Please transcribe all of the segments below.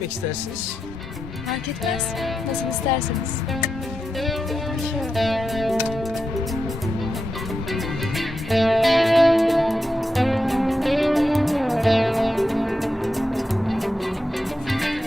gitmek istersiniz? Fark etmez. Nasıl isterseniz.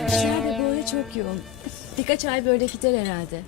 İşler de bu ara çok yoğun. Birkaç ay böyle gider herhalde.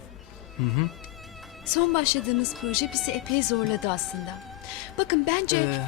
Hı hı. Son başladığımız proje bizi epey zorladı aslında. Bakın bence Ee,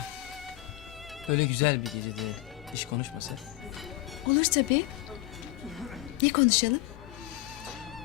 öyle güzel bir gecede iş konuşmasak. olur tabii. Ne konuşalım?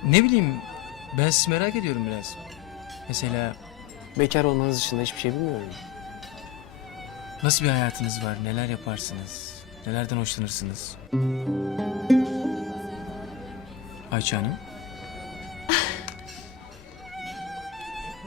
Ne bileyim, ben sizi merak ediyorum biraz. Mesela Bekar olmanız dışında hiçbir şey bilmiyorum. nasıl bir hayatınız var, neler yaparsınız, nelerden hoşlanırsınız? Ayça Hanım,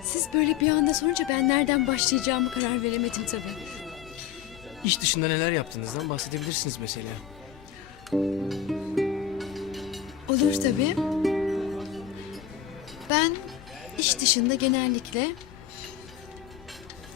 Siz böyle bir anda sorunca ben nereden başlayacağımı karar veremedim tabii. iş dışında neler yaptığınızdan bahsedebilirsiniz mesela. Olur tabii. Ben iş dışında genellikle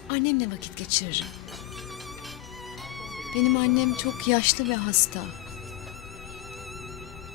annemle vakit geçiririm. Benim annem çok yaşlı ve hasta.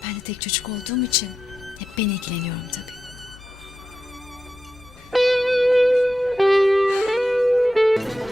Ben de tek çocuk olduğum için hep ben ilgileniyorum tabii.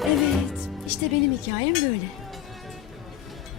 Evet, işte benim hikayem böyle.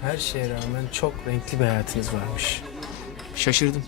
Her şeye rağmen çok renkli bir hayatınız varmış. Şaşırdım.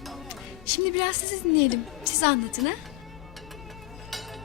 Şimdi biraz sizi dinleyelim. Siz anlatın ha.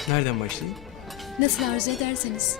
Nereden başlayayım? Nasıl arzu ederseniz.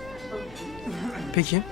Peki.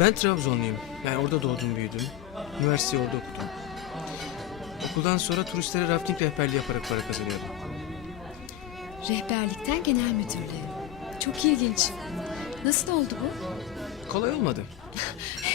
Ben Trabzonluyum. Yani orada doğdum büyüdüm. Üniversiteyi orada okudum. Okuldan sonra turistlere rafting rehberliği yaparak para kazanıyordum. Rehberlikten genel müdürlüğü. Çok ilginç. Nasıl oldu bu? Kolay olmadı.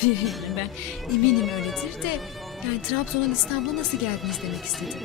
Tabii ben eminim öyledir de yani Trabzon'dan İstanbul'a nasıl geldiniz demek istedim.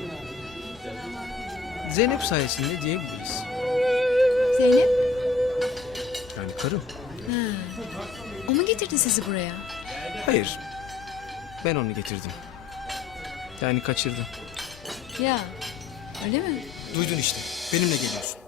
Zeynep sayesinde diyebiliriz. Zeynep? Yani karım. Ha. O mu getirdi sizi buraya? Hayır. Ben onu getirdim. Yani kaçırdım. Ya öyle mi? Duydun işte. Benimle geliyorsun.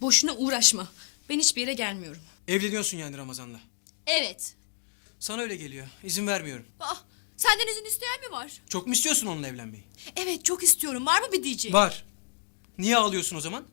Boşuna uğraşma. Ben hiçbir yere gelmiyorum. Evleniyorsun yani Ramazan'la. Evet. Sana öyle geliyor. İzin vermiyorum. Ah, senden izin isteyen mi var? Çok mu istiyorsun onunla evlenmeyi? Evet, çok istiyorum. Var mı bir diyeceğin? Var. Niye ağlıyorsun o zaman?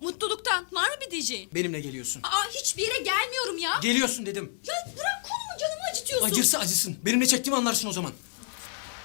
Mutluluktan. Var mı bir diyeceğin? Benimle geliyorsun. Aa, hiçbir yere gelmiyorum ya. Geliyorsun dedim. Ya bırak kolumu canımı acıtıyorsun. Acırsa acısın. Benimle çektiğimi anlarsın o zaman.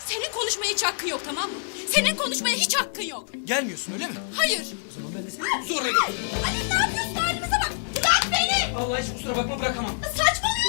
Senin konuşmaya hiç hakkın yok tamam mı? Senin konuşmaya hiç hakkın yok. Gelmiyorsun öyle mi? Hayır. O zaman ben de seni zorla götürürüm. Ali ne yapıyorsun halimize bak. Bırak beni. Vallahi hiç kusura bakma bırakamam.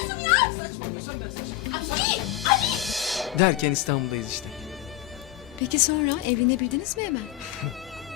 Saçmalıyorsun ya. Saçmalıyorsan ben saçmalıyorum. Ali, Ali. Derken İstanbul'dayız işte. Peki sonra evlenebildiniz mi hemen?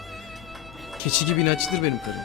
Keçi gibi inatçıdır benim karım.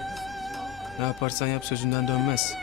Ne yaparsan yap sözünden dönmez.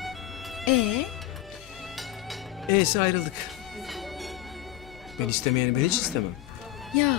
Ee, E'si ayrıldık. Ben istemeyeni ben hiç istemem. ya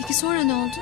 peki sonra ne oldu?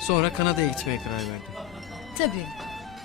Sonra Kanada'ya gitmeye karar verdim. Tabii.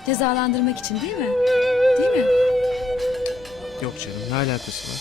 Cezalandırmak için değil mi? Değil mi? Yok canım ne alakası var?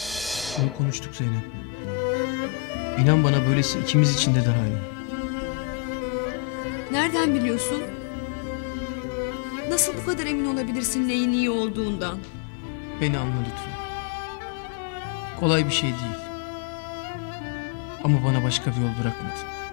Bunu konuştuk Zeynep. İnan bana böylesi ikimiz için de daha iyi. Nereden biliyorsun? Nasıl bu kadar emin olabilirsin neyin iyi olduğundan? Beni anla lütfen. Kolay bir şey değil. Ama bana başka bir yol bırakmadın.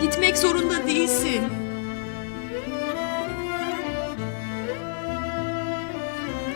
Gitmek zorunda değilsin.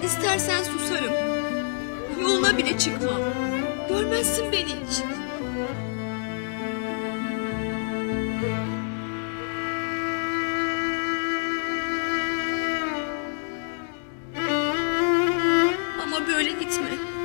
İstersen susarım. Yoluna bile çıkmam. Görmezsin beni hiç. Ama böyle gitme.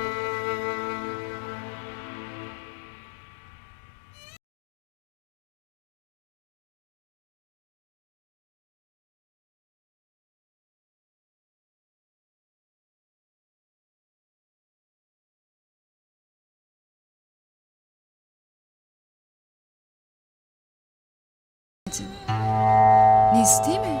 Nice değil mi?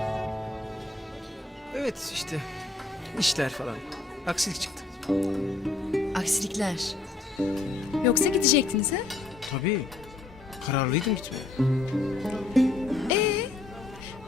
Evet işte işler falan. Aksilik çıktı. Aksilikler. Yoksa gidecektiniz ha? Tabii. Kararlıydım gitmeye. Ee,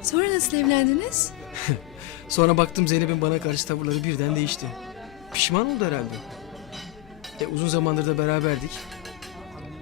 sonra nasıl evlendiniz? Sonra baktım Zeynep'in bana karşı tavırları birden değişti. Pişman oldu herhalde. E, uzun zamandır da beraberdik.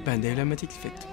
Ben de evlenme teklif ettim.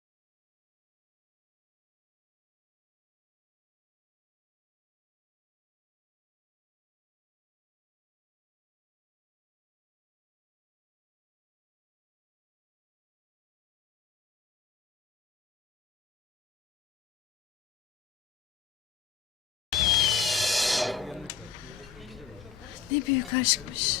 Ne büyük aşkmış.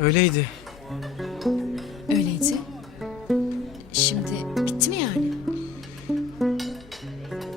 Öyleydi. Öyleydi. Şimdi bitti mi yani?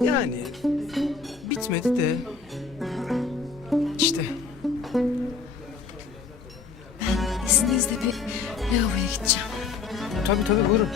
Yani bitmedi de işte İzninizle bir lavaboya gideceğim. tabii tabii buyurun.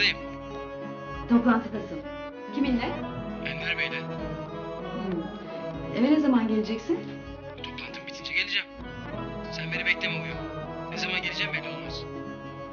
Toplantıdayım. Toplantıdasın. Kiminle? Enver Bey'le. Hmm. Eve ne zaman geleceksin? Toplantım bitince geleceğim. Sen beni bekleme uyu. Ne zaman geleceğim belli olmaz.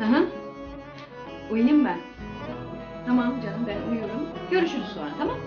Aha. Uyuyayım ben. Tamam canım ben uyuyorum. Görüşürüz sonra tamam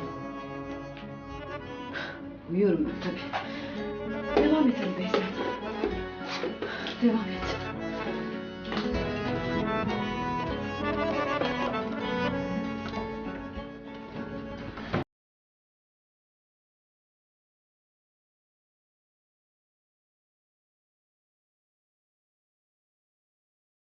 Uyuyorum ben tabii. Devam et hadi Behzat. Devam et.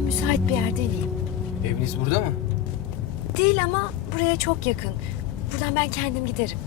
Müsait bir yerde ineyim. Eviniz burada mı? Değil ama buraya çok yakın. Buradan ben kendim giderim.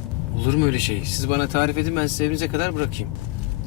Olur mu öyle şey? Siz bana tarif edin ben sizi evinize kadar bırakayım.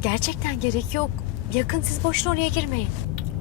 Gerçekten gerek yok. Yakın siz boşuna oraya girmeyin.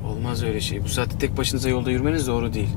Olmaz öyle şey. Bu saatte tek başınıza yolda yürümeniz doğru değil.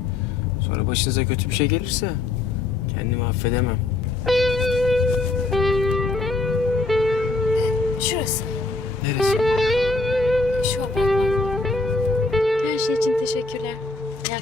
Sonra başınıza kötü bir şey gelirse kendimi affedemem. Şurası. Neresi?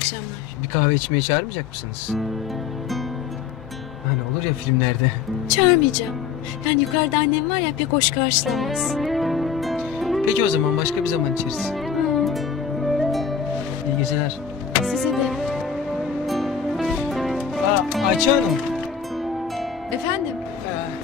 Akşamlar. Bir kahve içmeye çağırmayacak mısınız? Hani olur ya filmlerde. Çağırmayacağım. Yani yukarıda annem var ya pek hoş karşılamaz. Peki o zaman başka bir zaman içeriz. İyi geceler. Size de. Aa, Ayça Hanım. Efendim?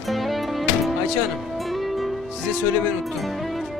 Ee, Ayça Hanım. Size söylemeyi unuttum.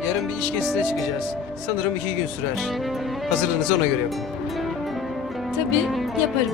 Yarın bir iş gezisine çıkacağız. Sanırım iki gün sürer. Hazırlığınızı ona göre yapın. Tabii yaparım.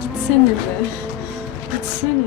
Gitsene be. Gitsene.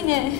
Geceler.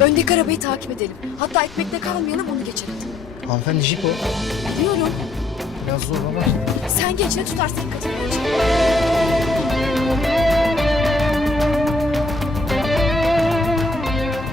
Öndeki arabayı takip edelim. Hatta ekmekte kalmayalım onu geçelim. Hanımefendi jip o. Biliyorum. Biraz zorlamaz. Sen geç ne tutarsın dikkatini.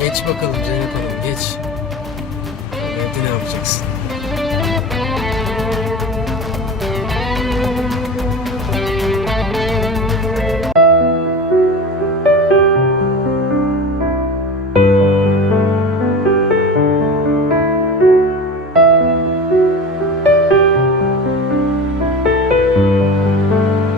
Geç bakalım Zeynep Hanım geç. Evde ne yapacaksın?